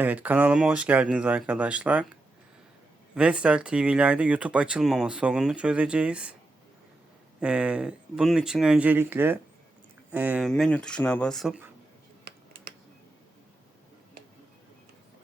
Evet kanalıma hoş geldiniz arkadaşlar. Vestel TV'lerde YouTube açılmama sorununu çözeceğiz. Ee, bunun için öncelikle e, menü tuşuna basıp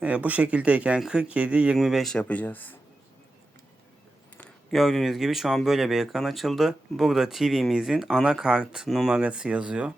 e, bu şekildeyken 47-25 yapacağız. Gördüğünüz gibi şu an böyle bir ekran açıldı. Burada TV'mizin anakart numarası yazıyor.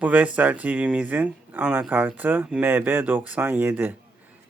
Bu Vestel TV'mizin anakartı MB97.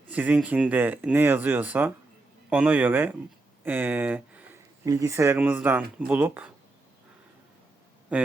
Sizinkinde ne yazıyorsa ona göre e, bilgisayarımızdan bulup e,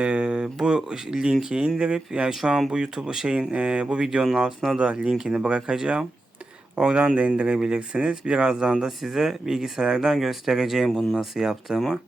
bu linki indirip yani şu an bu YouTube şeyin e, bu videonun altına da linkini bırakacağım. Oradan da indirebilirsiniz. Birazdan da size bilgisayardan göstereceğim bunu nasıl yaptığımı.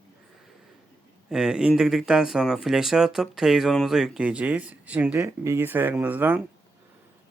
Ee, indirdikten sonra flash'a atıp televizyonumuza yükleyeceğiz. Şimdi bilgisayarımızdan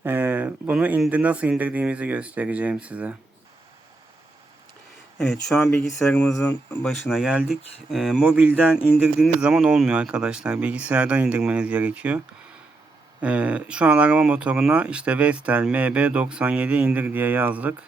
e, bunu indir nasıl indirdiğimizi göstereceğim size. Evet şu an bilgisayarımızın başına geldik. E, mobilden indirdiğiniz zaman olmuyor arkadaşlar. Bilgisayardan indirmeniz gerekiyor. E, şu an arama motoruna işte Vestel MB97 indir diye yazdık.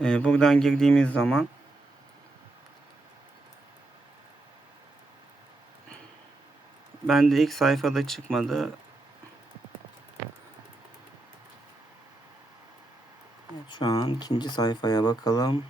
E, buradan girdiğimiz zaman Ben de ilk sayfada çıkmadı. Evet, şu an ikinci sayfaya bakalım.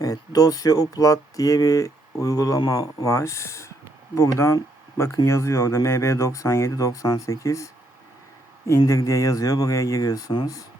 Evet, dosya upload diye bir uygulama var. Buradan bakın yazıyor orada MB9798 indir diye yazıyor. Buraya giriyorsunuz.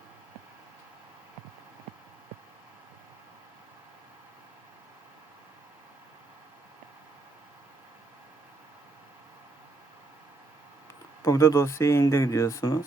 Burada dosyayı indir diyorsunuz.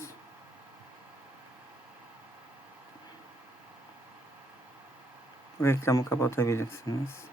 Reklamı kapatabilirsiniz.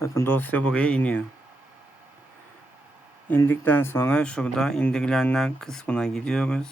Bakın dosya buraya iniyor. İndikten sonra şurada indirilenler kısmına gidiyoruz.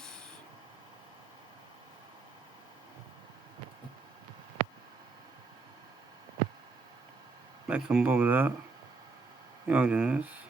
Bakın burada gördünüz.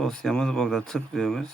Dosyamız burada tıklıyoruz.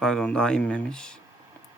Pardon daha inmemiş.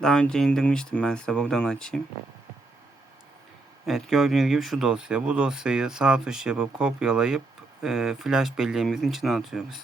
Daha önce indirmiştim ben size buradan açayım. Evet gördüğünüz gibi şu dosya. Bu dosyayı sağ tuş yapıp kopyalayıp e, flash belleğimizin içine atıyoruz.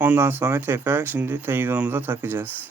Ondan sonra tekrar şimdi televizyonumuza takacağız.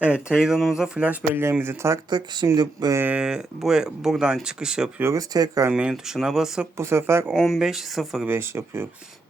Evet televizyonumuza flash belleğimizi taktık. Şimdi e, bu buradan çıkış yapıyoruz. Tekrar menü tuşuna basıp bu sefer 15.05 yapıyoruz.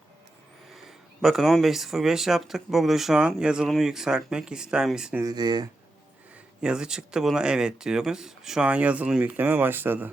Bakın 15.05 yaptık. Burada şu an yazılımı yükseltmek ister misiniz diye yazı çıktı. Buna evet diyoruz. Şu an yazılım yükleme başladı.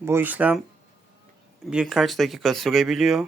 Bu işlem birkaç dakika sürebiliyor.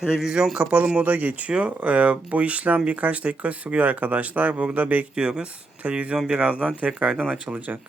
Televizyon kapalı moda geçiyor. Ee, bu işlem birkaç dakika sürüyor arkadaşlar. Burada bekliyoruz. Televizyon birazdan tekrardan açılacak.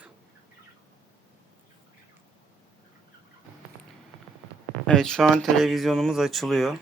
Evet şu an televizyonumuz açılıyor.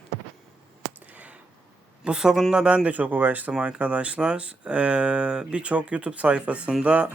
Bu sorunla ben de çok uğraştım arkadaşlar. Ee, Birçok YouTube sayfasında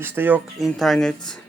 işte yok internet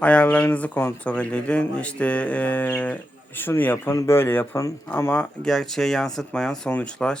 ayarlarınızı kontrol edin. İşte ee, şunu yapın, böyle yapın ama gerçeğe yansıtmayan sonuçlar.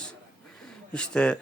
İşte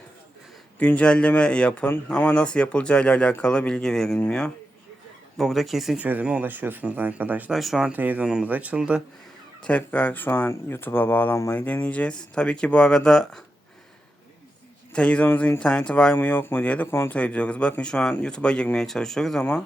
güncelleme yapın ama nasıl yapılacağıyla alakalı bilgi verilmiyor. Burada kesin çözüme ulaşıyorsunuz arkadaşlar. Şu an televizyonumuz açıldı. Tekrar şu an YouTube'a bağlanmayı deneyeceğiz. Tabii ki bu arada televizyonunuzun interneti var mı yok mu diye de kontrol ediyoruz. Bakın şu an YouTube'a girmeye çalışıyoruz ama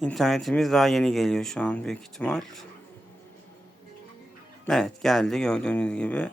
İnternetimiz daha yeni geliyor şu an büyük ihtimal. Evet geldi gördüğünüz gibi.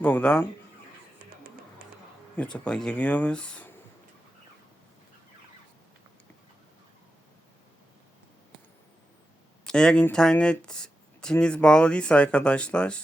Buradan YouTube'a giriyoruz. Eğer internetiniz bağlı değilse arkadaşlar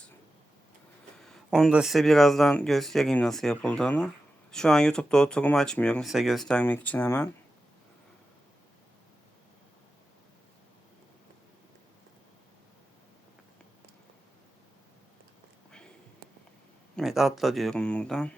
onu da size birazdan göstereyim nasıl yapıldığını. Şu an YouTube'da oturumu açmıyorum size göstermek için hemen. Evet atla diyorum buradan.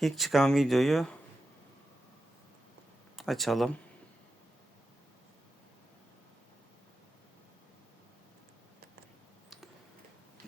İlk çıkan videoyu açalım.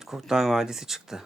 Kurtlar Vadisi çıktı.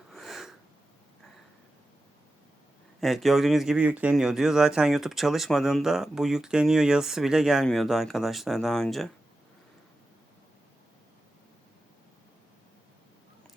Evet gördüğünüz gibi yükleniyor diyor. Zaten YouTube çalışmadığında bu yükleniyor yazısı bile gelmiyordu arkadaşlar daha önce.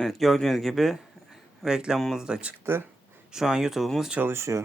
Evet gördüğünüz gibi reklamımız da çıktı. Şu an YouTube'umuz çalışıyor.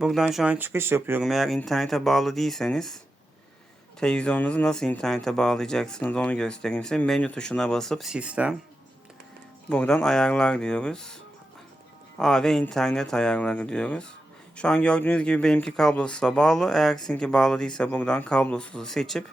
Buradan şu an çıkış yapıyorum. Eğer internete bağlı değilseniz televizyonunuzu nasıl internete bağlayacaksınız onu göstereyim size. Menü tuşuna basıp sistem. Buradan ayarlar diyoruz. A ve internet ayarları diyoruz. Şu an gördüğünüz gibi benimki kablosuzla bağlı. Eğer sizinki bağlı değilse buradan kablosuzu seçip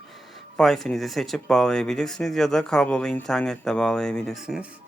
Wi-Fi'nizi seçip bağlayabilirsiniz ya da kablolu internetle bağlayabilirsiniz.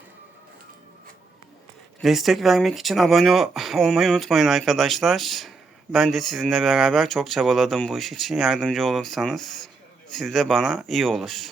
Destek vermek için abone olmayı unutmayın arkadaşlar. Ben de sizinle beraber çok çabaladım bu iş için. Yardımcı olursanız siz de bana iyi olur.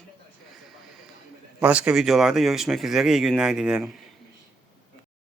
Başka videolarda görüşmek üzere. İyi günler dilerim.